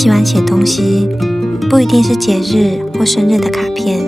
喜欢写东西，不一定是节日或生日的卡片，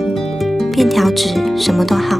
便条纸什么都好。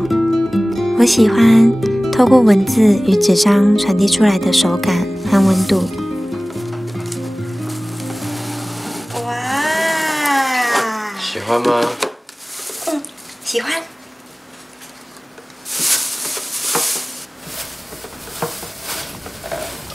我喜欢透过文字与纸张传递出来的手感和温度。哇，喜欢吗？嗯，喜欢。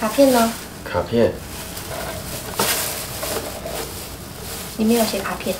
卡片呢？卡片。你没有写卡片？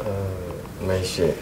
呃，没写。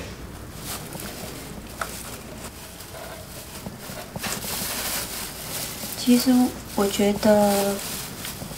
其实我觉得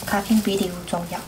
卡片比礼物重要。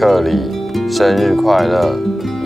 克里，生日快乐，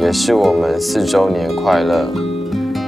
也是我们四周年快乐。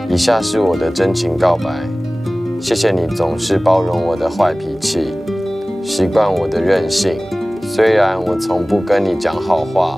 以下是我的真情告白，谢谢你总是包容我的坏脾气，习惯我的任性。虽然我从不跟你讲好话，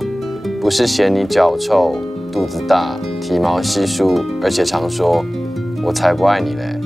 不是嫌你脚臭、肚子大、体毛稀疏，而且常说“我才不爱你嘞”，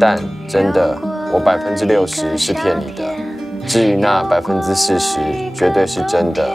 但真的，我百分之六十是骗你的。至于那百分之四十，绝对是真的。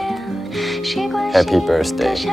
Happy birthday！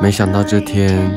没想到这天，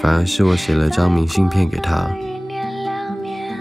反而是我写了张明信片给他。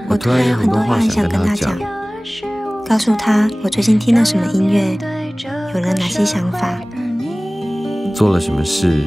我突然有很多话想跟他讲，告诉他我最近听了什么音乐，有了哪些想法，做了什么事，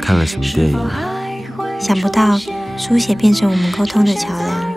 看了什么电影。想不到。书写变成我们沟通的桥梁。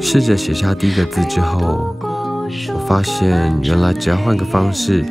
试着写下第一个字之后，我发现原来只要换个方式，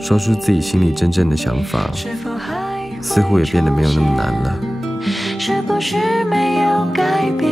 说出自己心里真正的想法，似乎也变得没有那么难了。是不是没有改变？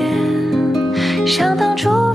像当初